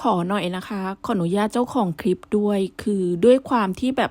ขอหน่อยนะคะ ขออนุญาตเจ้าของคลิปด้วย คือด้วยความที่แบบ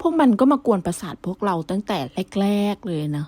พวกมันก็มากวนประสาทพวกเราตั้งแต่แรก ๆ เลยนะ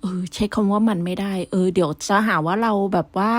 เออใช้คำว่ามันไม่ได้ เออ เดี๋ยวจะหาว่าเราแบบว่า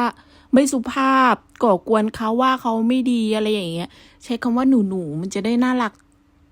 ไม่สุภาพก่อกวนเขาว่าเขาไม่ดีอะไรอย่างเงี้ย ใช้คำว่าหนูหนูๆมันจะได้น่ารัก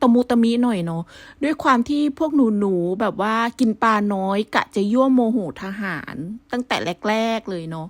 ตะมุตะมิหน่อยเนาะด้วยความที่พวกหนูหนูๆแบบว่ากินปลาน้อย กะจะยั่วโมโหทหาร ตั้งแต่แรก ๆ เลยเนาะ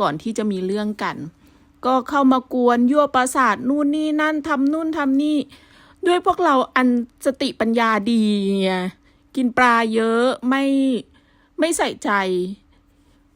ก่อนที่จะมีเรื่องกัน ก็เข้ามากวนยั่วประสาทนู่นนี่นั่นทำนู่นทำนี่ ด้วยพวกเราอันสติปัญญาดีไงกินปลาเยอะไม่ไม่ใส่ใจ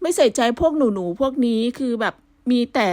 ไม่ใส่ใจพวกหนูๆพวกนี้คือแบบมีแต่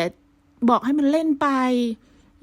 บอกให้มันเล่นไป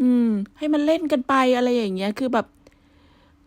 อืม ให้มันเล่นกันไปอะไรอย่างเงี้ย คือแบบ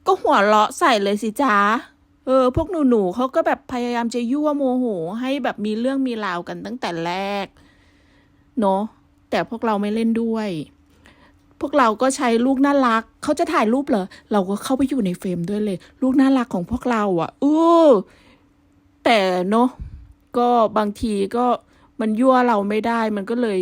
ก็หัวเราะใส่เลยสิจ้าเออ พวกหนูๆเขาก็แบบพยายามจะยั่วโมโห ให้แบบมีเรื่องมีราวกันตั้งแต่แรก เนาะ แต่พวกเราไม่เล่นด้วย พวกเราก็ใช้ลูกน่ารัก เขาจะถ่ายรูปเหรอ เราก็เข้าไปอยู่ในเฟรมด้วยเลย ลูกน่ารักของพวกเราอะ่ะเออแต่เนาะก็บางทีก็มันยั่วเราไม่ได้ มันก็เลย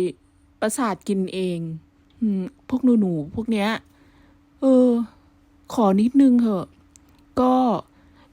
ประสาทกินเองอืมพวกหนูหนูๆพวกเนี้ย เออ ขอนิดนึงเถอะ ก็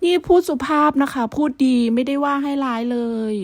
นี่พูดสุภาพนะคะ พูดดีไม่ได้ว่าให้ร้ายเลย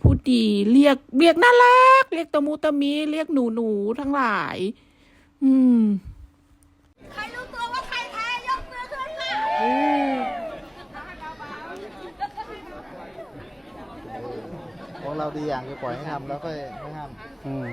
พูดดีเรียกเรียกน่ารัก เรียกตะมูตะมีเรียกหนูหนูๆทั้งหลาย อืมใครรู้ตัวว่าใครแพ้ยกมือขึ้นค่ะของเราดีอย่างคือปล่อยให้ทำแล้วก็ไม่ห้ามอืม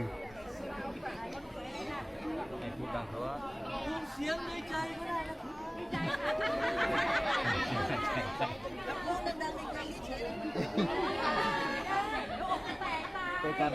เป็นการ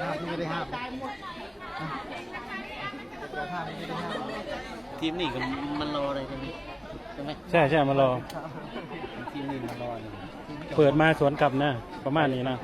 ห้ามที่ไม่ได้ห้ามเป็นการห้ามที่ไม่ได้ห้ามทีมนี่ก็มันรออะไรกันนี่ใช่ไหมใช่ใช่มารอ ทีมนี่มันรออยู่เปิดมาสวนกลับนะ ประมาณนี้นะ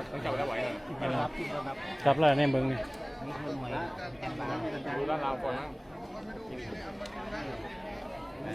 รับที่ระดับกลับแล้วในเบิงนี่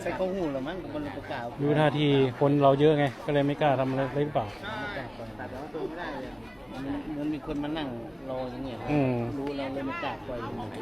ใส่ข้าวหูหรือมั้งมันเลยประกาศดูท่าทีคนเราเยอะไง ก็เลยไม่กล้าทำอะไรเลยหรือเปล่า ตัดแล้วตัวไม่ได้เลยมันมันมีคนมานั่งรออย่างเงี้ยอืม รู้เราเลยไม่กล้าปล่อยมันไป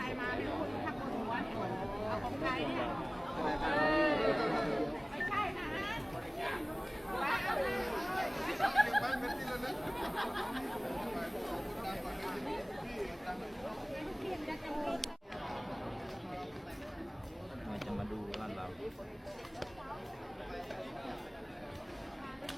จะมาดูร้านเรา เ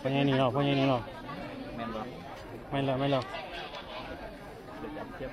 พราะงี้นี่เนาะเพราะงี้นี่เนาะแม่นบ่ไม่ละไม่ละเดี๋ยวจับเทียบ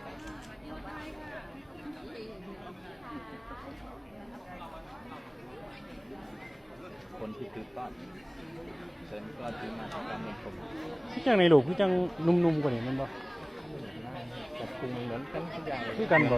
คนที่ถือต้อนเชิญก็ถือมาทำการเมืองผมพี่จังในลูกพี่จังนุ่มๆกว่านี้มันบ่จับกลุ่มเหมือนกันทุกอย่างคือกันบ่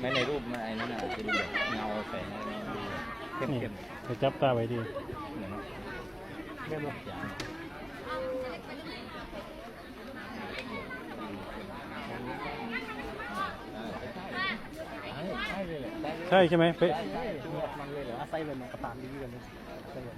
แม้ในรูปมันไอ้นั่นน่ะจะดูแบบเงาแสงอะไรดูเข้มนี่เข้มจะจับตาไว้ดี เหมือน ได้เลยใช่ใช่ไหมเป๊ะใช่ใช่มันเลยเหรออาศัยเลยมันกระตามดีกันเลยใช่เลย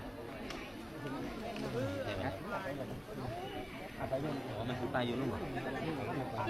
อาศัยเลยอ๋อมันคือตายอยู่นู่นเหรอ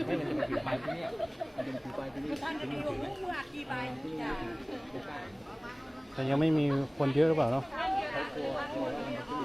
ไม่เป็นถือไปที่นี่มันเป็นถือไปที่นี่เป็นมือถือไหมแต่ยังไม่มีคนเยอะหรือเปล่าเนาะ เขากลัวกลัวว่ามันจะขึ้น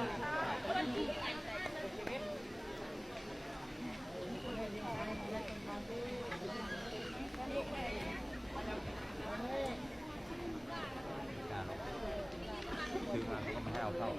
ถือมา เข้า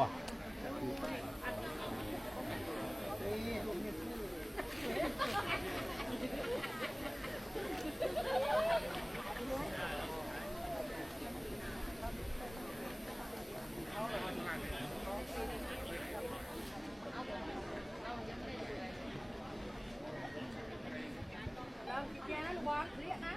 บ่เราคิดแย่นะลูกบอลเรียกนะ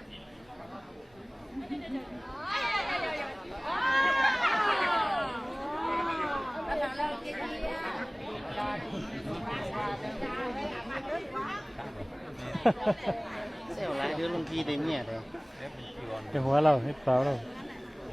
เซลล์หลายเดือนลงทีได้เมียเลยเล็บเป็นจีวหัวเราเฮ็ดเปล่าเรา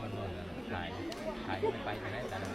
มันนอนถ่ายถ่ายไปไปไหนแต่ละ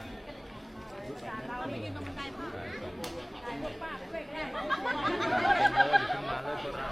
เราไม่กินนมไก่พ่อเป็นเลยขึ้นมาเลยตัวเรา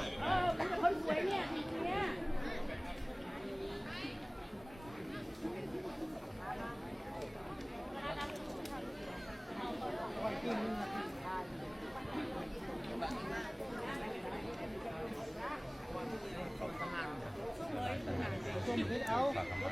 เอาฝากมา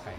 ไข่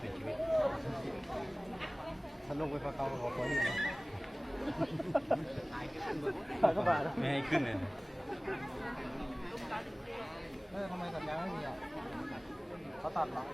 เป็นชีวิต ถ้าลงไปพา ข้าหันหนึ่ก็บาดไม่ให้ขึ้นเลยเออทำไมสัญญาไม่มีอะเขาตัดหรอ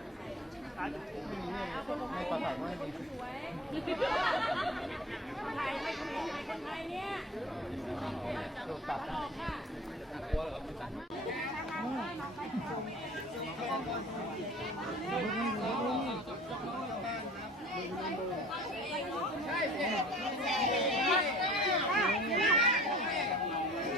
ไม่มีเลยไม่ประกาศไม่มีไทยไม่ถูยคนไทยเนี่ยตัดออกค่ะ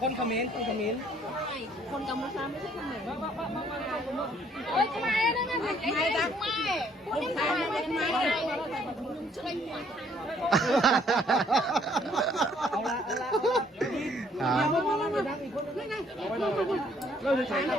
คนคอมเมนต์คนคอมเมนต์โอ๊ยทำไมนั่นน่ะไม่ดังไม่พูดได้ไหมไม่ได้ช่วยหัวเอาละเอาละเราจะใช้เรา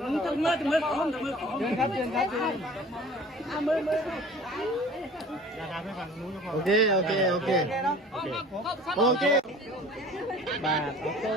ตะมือตะมืออ้อมตะมืออ้อมเดินครับเดินครับเดิอเอามือมือโอเค โอเค โอเค โอเค บาทขอบคุ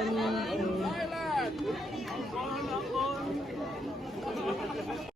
ณ